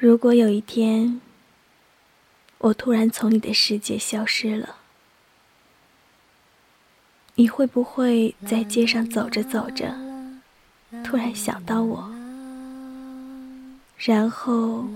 如果有一天，我突然从你的世界消失了，你会不会在街上走着走着，突然想到我，然后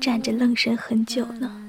站着愣神很久呢？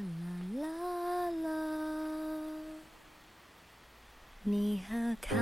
你喝咖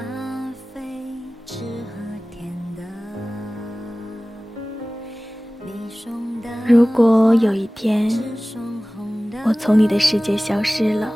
如果有一天，我从你的世界消失了，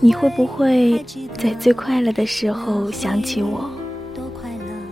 你会不会在最快乐的时候想起我，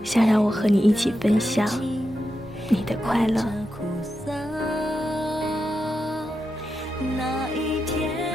想让我和你一起分享你的快乐？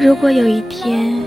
如果有一天，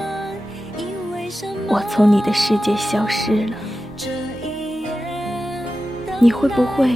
我从你的世界消失了，你会不会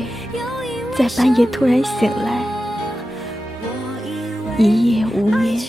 在半夜突然醒来，一夜无眠？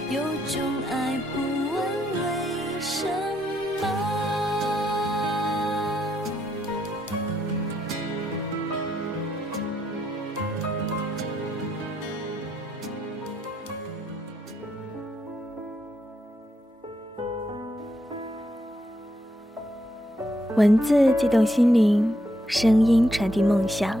文字激动心灵，声音传递梦想。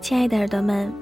亲爱的耳朵们，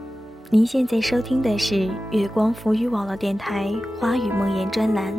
您现在收听的是月光浮语网络电台《花语梦言》专栏，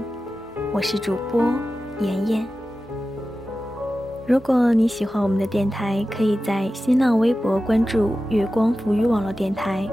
我是主播妍妍。如果你喜欢我们的电台，可以在新浪微博关注“月光浮语网络电台”，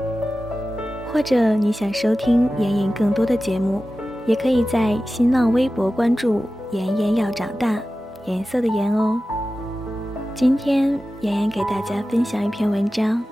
或者你想收听妍妍更多的节目，也可以在新浪微博关注“妍妍要长大”。颜色的颜哦。今天妍妍给大家分享一篇文章。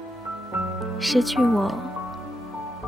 失去我，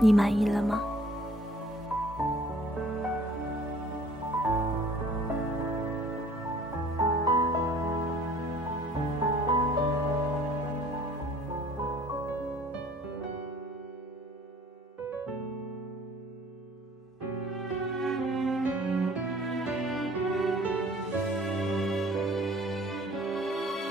你满意了吗？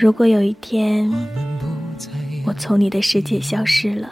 如果有一天，我从你的世界消失了，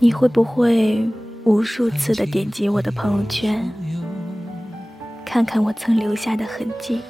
你会不会无数次的点击我的朋友圈，看看我曾留下的痕迹？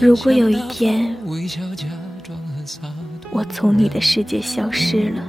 如果有一天，我从你的世界消失了，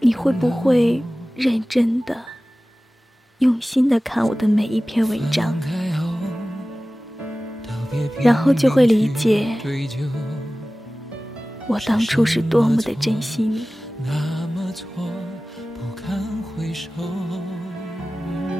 你会不会认真的？用心的看我的每一篇文章，然后就会理解我当初是多么的珍惜你。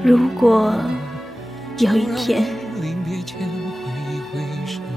如果有一天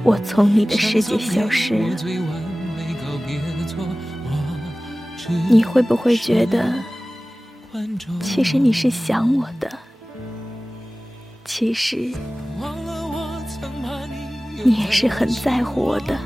我从你的世界消失了，你会不会觉得？其实你是想我的，其实你也是很在乎我的。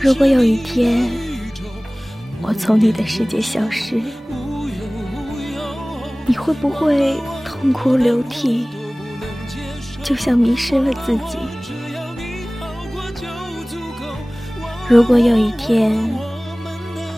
如果有一天我从你的世界消失，你会不会痛哭流涕，就像迷失了自己？如果有一天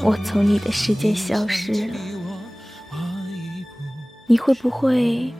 我从你的世界消失了，你会不会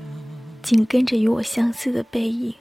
紧跟着与我相似的背影，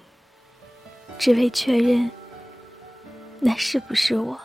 只为确认那是不是我？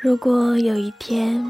如果有一天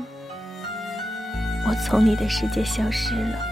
我从你的世界消失了，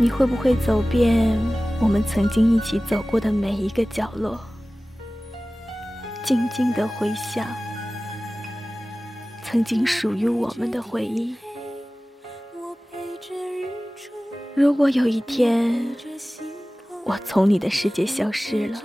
你会不会走遍我们曾经一起走过的每一个角落，静静的回想曾经属于我们的回忆？如果有一天我从你的世界消失了，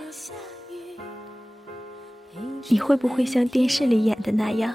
你会不会像电视里演的那样，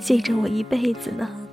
记着我一辈子呢？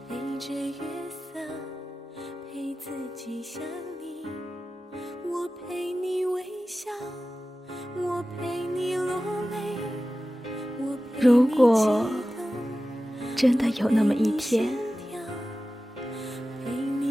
有那么一天，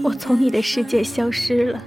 我从你的世界消失了，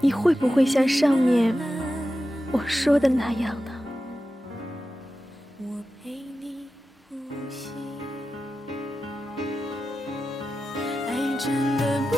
你会不会像上面我说的那样呢？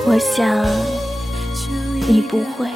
我想你不会。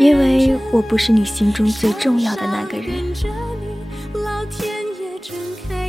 因为我不是你心中最重要的那个人，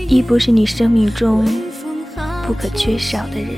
亦不是你生命中不可缺少的人。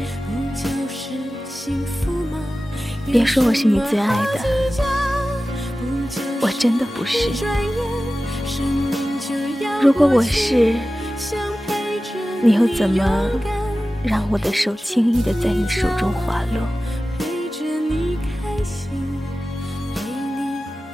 别说我是你最爱的，我真的不是。如果我是，你又怎么让我的手轻易的在你手中滑落？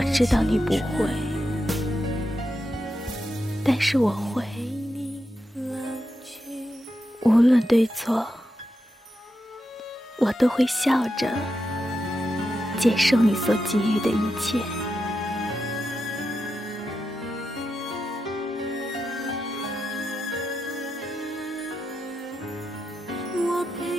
我知道你不会，但是我会。无论对错，我都会笑着接受你所给予的一切。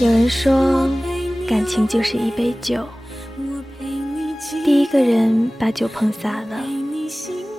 有人说，感情就是一杯酒。一个人把酒碰洒了，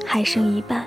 还剩一半。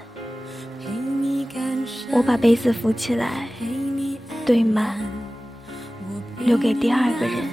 我把杯子扶起来，兑满，留给第二个人。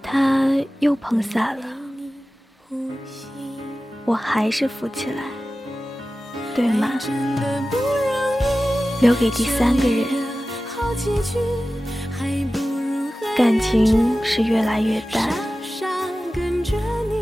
他又碰洒了，我还是扶起来，兑满，留给第三个人。感情是越来越淡。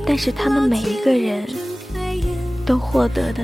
但是他们每一个人都获得的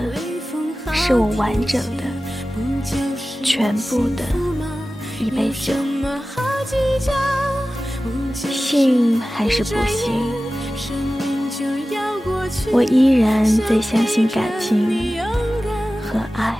是我完整的、全部的一杯酒。信还是不信？我依然在相信感情和爱。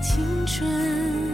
青春。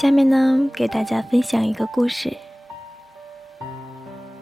下面呢，给大家分享一个故事。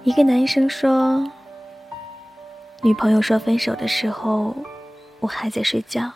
一个男生说，女朋友说分手的时候，我还在睡觉。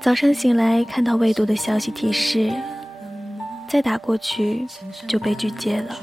早上醒来看到未读的消息提示，再打过去就被拒接了。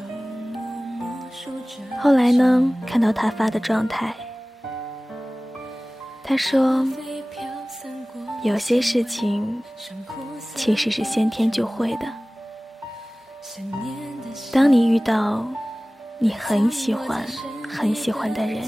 后来呢，看到他发的状态，他说。有些事情其实是先天就会的。当你遇到你很喜欢、很喜欢的人，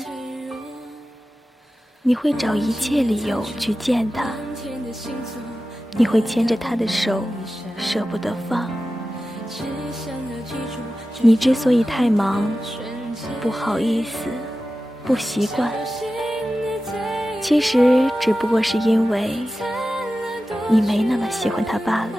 你会找一切理由去见他，你会牵着他的手，舍不得放。你之所以太忙，不好意思，不习惯。其实只不过是因为你没那么喜欢他罢了。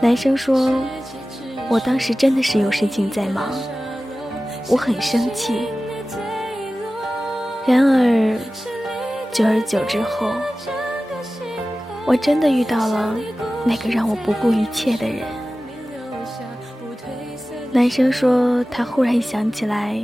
男生说：“我当时真的是有事情在忙，我很生气。然而，久而久之后，我真的遇到了那个让我不顾一切的人。”男生说：“他忽然想起来，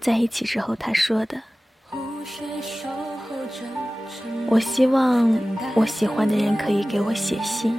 在一起之后他说的。”我希望我喜欢的人可以给我写信，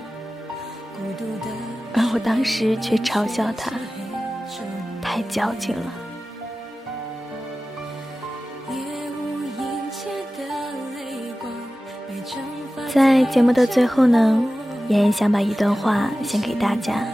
而我当时却嘲笑他太矫情了。在节目的最后呢，妍妍想把一段话献给大家：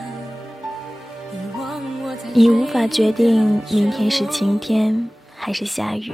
你无法决定明天是晴天还是下雨，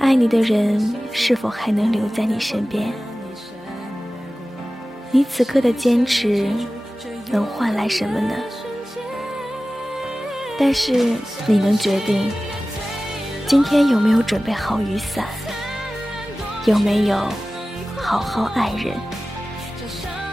爱你的人是否还能留在你身边？你此刻的坚持能换来什么呢？但是你能决定今天有没有准备好雨伞，有没有？好好爱人，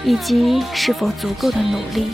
以及是否足够的努力。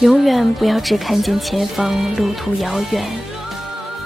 永远不要只看见前方路途遥远，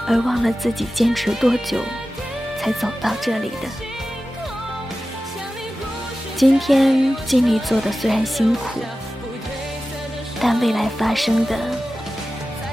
而忘了自己坚持多久才走到这里的。今天尽力做的虽然辛苦，但未来发生的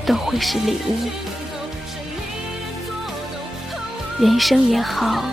都会是礼物。人生也好。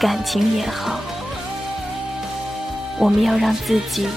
感情也好，我们要让自己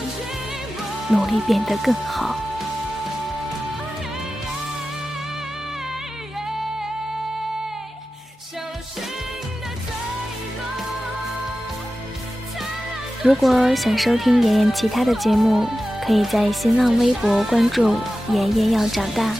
努力变得更好。如果想收听妍妍其他的节目，可以在新浪微博关注“妍妍要长大”，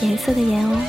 颜色的颜哦。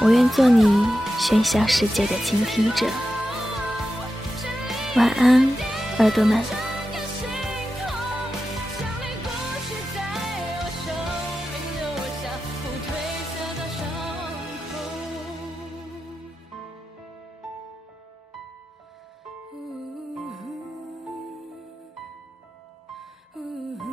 我愿做你喧嚣世界的倾听者。晚安，耳朵们。